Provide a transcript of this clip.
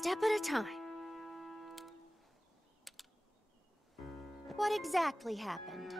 step at a time. What exactly happened?